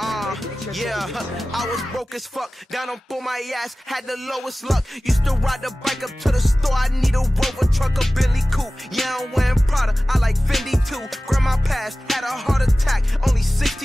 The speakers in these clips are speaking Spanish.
Uh, yeah, I was broke as fuck, down on for my ass, had the lowest luck. Used to ride the bike up to the store, I need a Rover truck, a Billy Coupe. Yeah, I'm wearing Prada, I like Fendi too. Grandma passed, had a heart attack, only 62.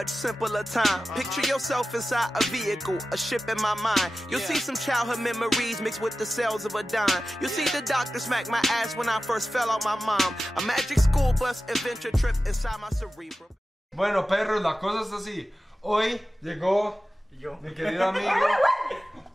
Much simpler time. Picture yourself inside a vehicle, a ship in my mind. You'll see some childhood memories mixed with the cells of a dime. You'll see the doctor smack my ass when I first fell out my mom. A magic school bus adventure trip inside my cerebrum. Bueno, perros, la cosa es así. Hoy llegó Yo. mi querido amigo.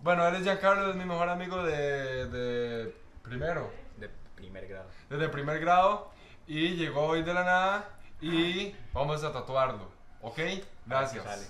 Bueno, él es Giancarlo, es mi mejor amigo de, de primero, De primer grado. desde primer grado. Y llegó hoy de la nada y vamos a tatuarlo. ¿Ok? Gracias. Sale.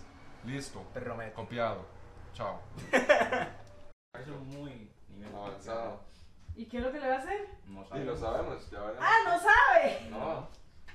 Listo. Te prometo. Copiado. Chao. Eso es muy nivel Avanzado. ¿Y qué es lo que le va a hacer? No Sí, sabe. lo sabemos. Ya veremos. ¡Ah, no sabe! No,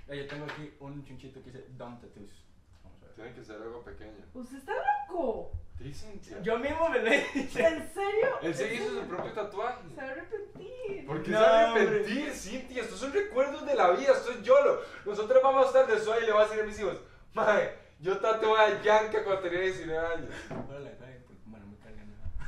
Eh, Yo tengo aquí un chunchito que dice Don't Tattoos. Vamos tiene que ser algo pequeño. ¿Usted está loco? Cintia. Yo mismo me lo he dicho. ¿En serio? Él se hizo su propio tatuaje. Se va a arrepentir. ¿Por qué No, se va a hombre. arrepentir, Cintia? Estos son recuerdos de la vida, esto es YOLO. Nosotros vamos a estar de suave y le voy a decir a mis hijos, Mae, yo tatué a Yanka cuando tenía 19 años. La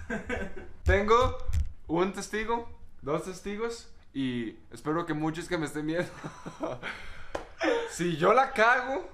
nada. Tengo un testigo, dos testigos y espero que muchos que me estén viendo. si yo la cago,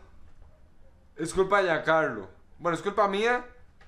es culpa de Giancarlo. Bueno, es culpa mía,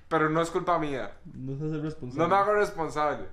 pero no es culpa mía. No se hace responsable. No me hago responsable.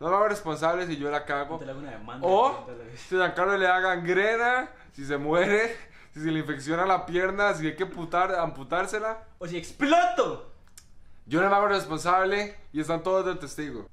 No me hago responsable si yo la cago. Te le hago una demanda. O la- si Giancarlo le da gangrena, si se muere, si se le infecciona la pierna, si hay que putar, amputársela. O si exploto. Yo no me hago responsable y están todos de testigo.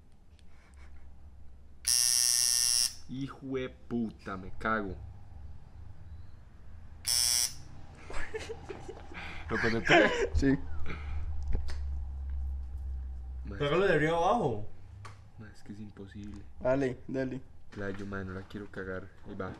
Hijo de puta, me cago. ¿Lo conecté? Sí. Sácalo de arriba abajo. Es que es imposible. Dale, dale. Playo, man, no la quiero cagar. Ahí va.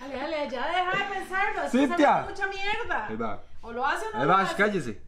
Dale, dale, ya deja de pensarlo. Estás Cintia. hablando mucha mierda. Ahí va. O lo hace o no Ahí lo va, hace. cállese.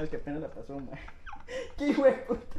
Es que apenas la pasó, man. ¿Qué hijo de puta?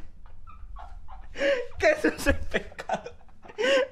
¿Qué es ese pecado?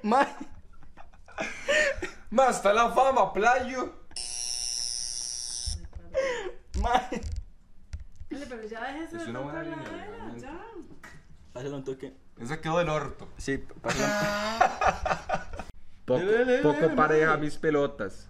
Man. Más, está la fama, playo. Man. Dale, déjese Es una buena línea, realmente. ya. Pásale un toque. Esa quedó del orto. Sí, pásale. Poco, Dale, dale, poco dale, pareja dale. mis pelotas.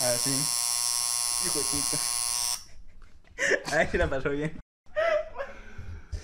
Así. Hijo de puta. Ay, la pasó bien.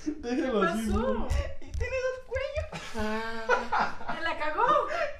¿Qué Déjalo así. pasó? Tiene dos cuellos. ¿Se la cagó?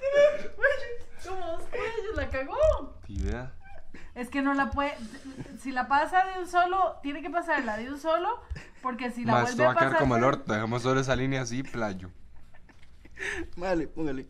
Tiene dos cuellos. Como dos cuellos, la cagó. Tibia. Es que no la puede. Si la pasa de un solo, tiene que pasarla de un solo. Porque si la Más, vuelve esto va a pasar. como el orto. Dejamos solo esa línea así, playo. Vale, póngale.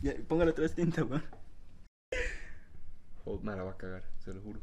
Ya, póngale otra vez tinta, man. Hold, me la va a cagar, se lo juro.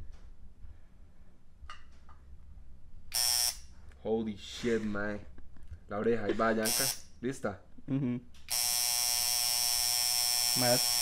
Holy shit, man. La oreja, ahí va, Yanka. ¿Lista? Ujú. Más.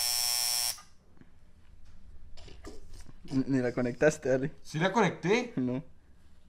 Ni la conectaste, dale. Sí la conecté. No,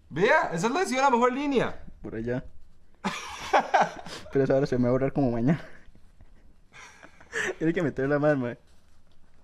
Vea, esa es la, sido la mejor línea. por allá. Pero eso ahora se me va a borrar como mañana. Tiene que meterla más, man.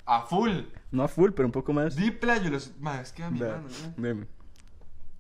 A full. No a full, pero un poco más. Di playo, los... Man, es que a mi Vea, mano, ya. veme.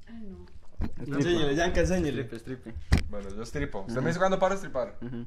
Ay, no. Enséñale, Yanka, enséñale. Stripe, stripe. Bueno, yo stripo. ¿Usted me dice cuándo para stripar? Ujú.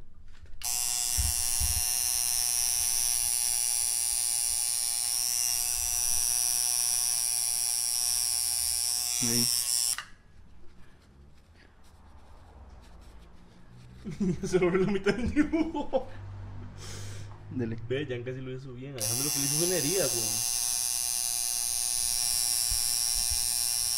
Se volvió la mitad del dibujo. Dele. Ve, Yanka sí lo hizo bien. Alejandro lo que le hizo una herida, weón.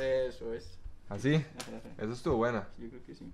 Eso es. ¿Así? Ajá. Eso estuvo buena. Yo creo que sí.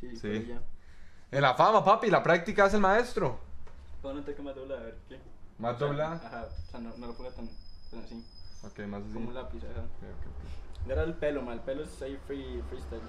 Sí, Sí. allá. En la fama, papi, la práctica es el maestro. Pon un toque más doble, a ver qué. Más doblada. Ajá, o sea, no, no lo ponga tan, tan así, Ok, más así. como un lápiz, ajá. Ok, ok, ok. Era el pelo, ma, el pelo es ahí free, freestyle.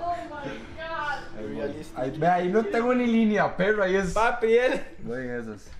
Oh my god. Ahí voy. Realista. Ahí, ve, ahí no tengo ni línea, pero ahí es. Papi, él. Voy en esas.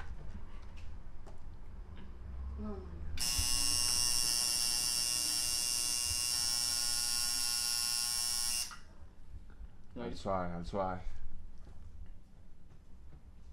Al suave, al suave.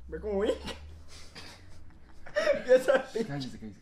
Ve cómo voy. Ya sabes. Cállese, cállese, cállese.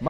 A.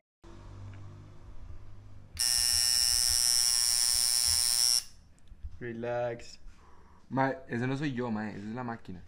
Relax. Mae, ese no soy yo, mae, esa es la máquina.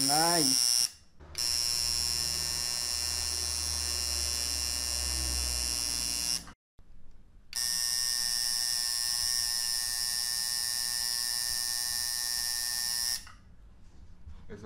Nice.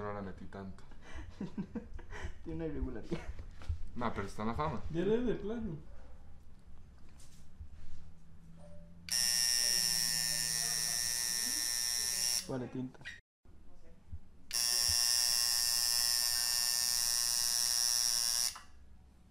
No la metí tanto. Tiene una irregularidad. Nah, pero está en la fama. Ya eres de plano. Vale, tinta.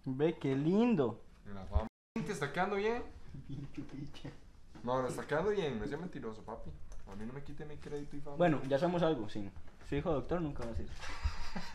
Ve, qué lindo. En la fama. ¿Te está quedando bien? No, no está quedando bien, no sea mentiroso, papi. A mí no me quite mi crédito y fama. Bueno, ya sabemos algo, sí. Su hijo doctor nunca va a decir.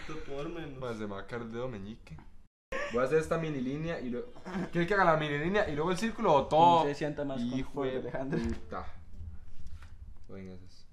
Tatuar menos. Más se me va a caer el dedo meñique. Voy a hacer esta mini línea y luego. ¿Quieres que haga la mini línea y luego el círculo o todo? Como se sienta más Hijo de Alejandro. puta. En esas.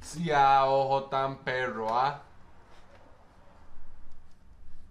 Sí, a ojo tan perro, ah.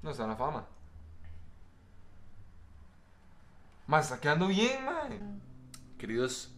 No está en la fama. Más, está quedando bien, man. Queridos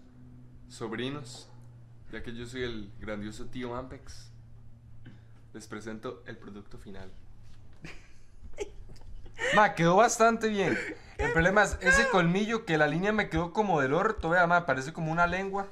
sobrinos, ya que yo soy el grandioso tío Ampex, les presento el producto final. Ma, quedó bastante bien. El problema es ese colmillo que la línea me quedó como del orto, vea, ma, parece como una lengua.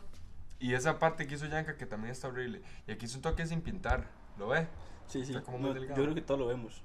Y esa parte que hizo Yanka que también está horrible. Y aquí hizo un toque sin pintar, ¿lo ve? Sí, sí. Está como muy No, delgado. yo creo que todos lo vemos.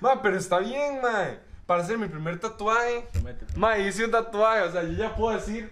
Ma, pero está bien, ma. Para hacer mi primer tatuaje. Ma, hice un tatuaje, o sea, yo ya puedo decir.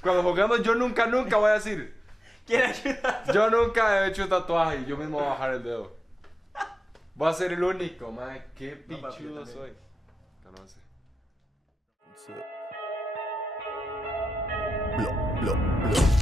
Cuando jugamos, yo nunca, nunca voy a decir. ¿Quién ayuda? Yo nunca he hecho un tatuaje y yo mismo voy a bajar el dedo. Voy a ser el único, ma. Qué pichudo soy. Conoce.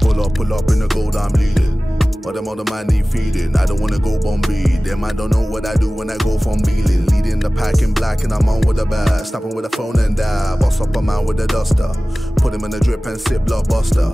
Pull up, pull up in the gold, I'm leading. All them other man need feeding. I don't wanna go Bombay. Them I don't know what I do when I go from Beeling. Leading the pack in black and I'm on with a bat. Snapping with a phone and die. Boss up a man with a duster. Put him in the drip and sit blockbuster.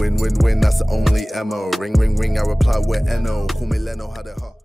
Win, win, win, that's the only ammo. Ring, ring, ring, I reply with NO. Call me Leno, how the hot.